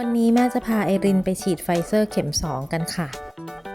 วันนี้แม่จะพาไอรินไปฉีดไฟเซอร์เข็ม 2 กันค่ะ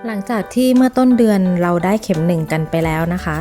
หลังจากที่เมื่อต้นเดือนเราได้เข็ม 1 กันไปแล้วนะคะ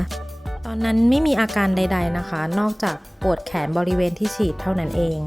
ตอนนั้นไม่มีอาการใด ๆนะคะ นอกจากปวดแขนบริเวณที่ฉีดเท่านั้นเอง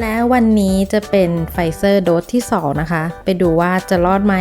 และวันนี้จะเป็นไฟเซอร์โดสที่ 2 นะคะ ไปดูว่าจะรอดไหม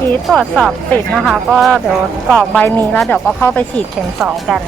ทีตรวจสอบติดนะคะ ก็เดี๋ยวกรอกใบนี้แล้วเดี๋ยวก็เข้าไปฉีดเข็ม 2 กัน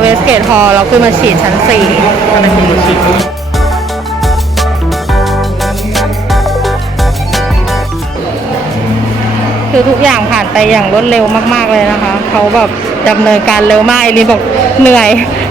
เวสเกตฮอลเราขึ้นมาฉีดชั้น4กำลังฉีดฉีดคือทุกอย่างผ่านไปอย่างรวดเร็วมากๆเลยนะคะ เขาแบบดำเนินการเร็วมากไอรีบอกเหนื่อย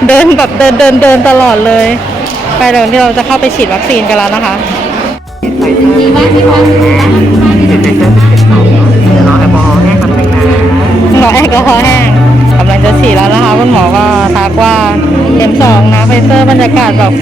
เดินแบบเดินเดินเดินตลอดเลย ไปเดี๋ยวที่เราจะเข้าไปฉีดวัคซีนกันแล้วนะคะดีมากที่ว่าจุดไหนเส้นเจ็ดสองเดี๋ยวรอแอลกอฮอล์แห้งครับไปนะรอแอลกอฮอล์แห้งกำลังจะฉีดแล้วนะคะคุณหมอก็ กว่าเข็มสองนะไฟเซอร์บรรยากาศแบบ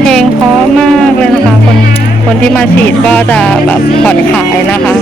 เพลงเพราะมากเลยนะคะ คนคนที่มาฉีดก็จะแบบผ่อนคลายนะคะ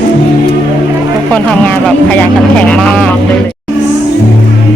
ทุกคนทำงานแบบขยันขันแข็งมาก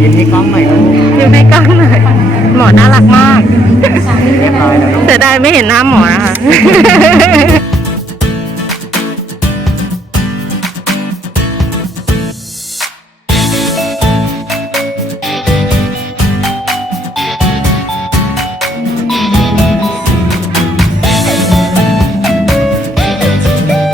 ยิ้มให้กล้องหน่อยลูกอยู่ในกล้องหน่อยหมอน่ารักมากเรียบร้อยแล้วลูกแต่ได้ไม่เห็นหน้าหมอนะคะ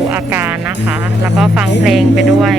ดูอาการนะคะ แล้วก็ฟังเพลงไปด้วย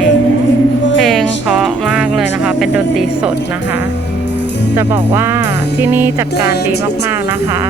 เพลงเพราะมากเลยนะคะ เป็นดนตรีสดนะคะ จะบอกว่าที่นี่จัดการดีมากๆนะคะ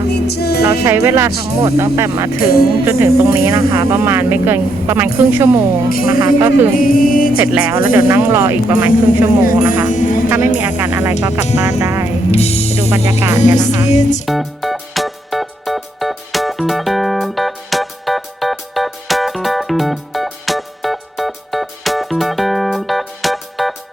เราใช้เวลาทั้งหมดตั้งแต่มาถึงจนถึงตรงนี้นะคะ ประมาณไม่เกินประมาณครึ่งชั่วโมงนะคะ ก็คือเสร็จแล้วแล้วเดี๋ยวนั่งรออีกประมาณครึ่งชั่วโมงนะคะ ถ้าไม่มีอาการอะไรก็กลับบ้านได้ไปดูบรรยากาศกันนะคะ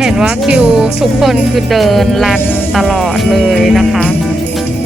เห็นว่าคิวทุกคนคือเดินรันตลอดเลยนะคะ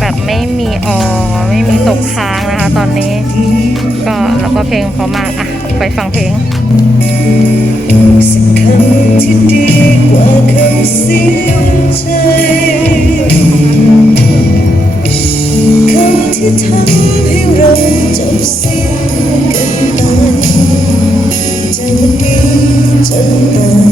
แบบไม่มีออไม่มีตกค้างนะคะ ตอนนี้ก็แล้วก็เพลงเพรามากอะไปฟังเพลงสักคำที่ดีกว่าคำเสียใจคำที่ทำ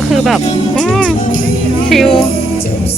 ก็คือแบบอืมชิล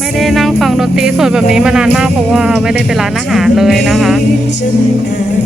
ไม่ได้นั่งฟังดนตรีสดแบบนี้มานานมากเพราะว่าไม่ได้ไปร้านอาหารเลยนะคะจนตาย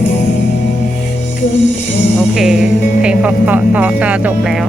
ก็พอโอเค เพลงเพราะเพราะเพราะจะจบแล้ว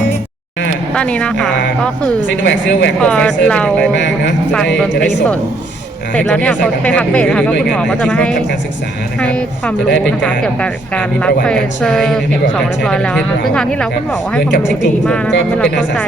ตอนนี้นะคะ ก็คือซิโนแวคซิโนแวคพอเราเป็นอย่างไรบ้างนะจะฟังได้ดนจะตได้รีสส่งดอ่า เสร็จแล้วเนี่ยเขาไปพักเบรกนะคะก็คุณหมอก็จะมาให้ทำการศึกษานะคให้รับความรู้จได้ป็นะคะเกี่ยวกับการมีรับปะวัไฟติเซอร์ใช้เข็มสองเรียบร้อยแล้วนะคะซึ่งครั้งที่แล้วคุณหมอก็ให้ความรู้ดีมากนะคะทำให้เราเข้าใจ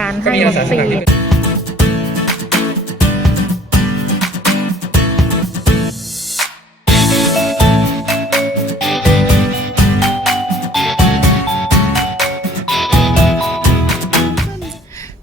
การให้วัคซีน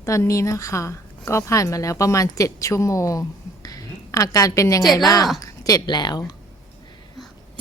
ตอนนี้นะคะ ก็ผ่านมาแล้วประมาณเจ็ดชั่วโมง อาการเป็นยังไงเจ็ดแล้วบ้างเหรอเจ็ดแล้ว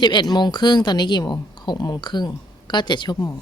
สิบเอ็ดโมงครึ่งตอนนี้กี่โมงหกโมงครึ่งก็เจ็ดชั่วโมง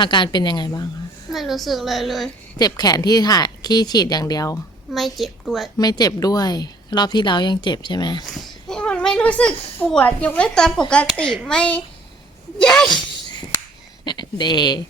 อาการเป็นยังไงบ้างคะไม่รู้สึกเลยเลย เจ็บแขนที่ถ่ายขี้ฉีดอย่างเดียว ไม่เจ็บด้วย ไม่เจ็บด้วย รอบที่แล้วยังเจ็บใช่ไหมนี่มันไม่รู้สึกปวดยกเว้นตามปกติไม่ยัเดย์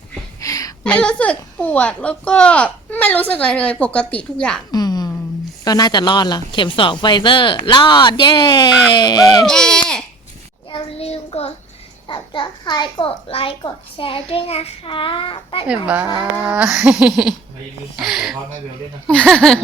ไม่รู้สึกปวดแล้วก็ไม่รู้สึกอะไรเลย ปกติทุกอย่าง อืม ก็น่าจะรอดแล้ว เข็มสองไฟเซอร์ รอด เย้เย้อย่าลืมกด subscribe กดไลค์กดแชร์ด้วยนะคะบ๊ายบ๊ายบาบายย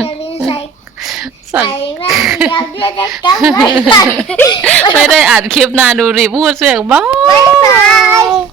อย่าลืมใส่สั่งใส่แว่นยาวด้วยนะคะบ๊ายบายไม่ได้อัดคลิปนานดูรีพูดเสียงบ้า บ๊ายบาย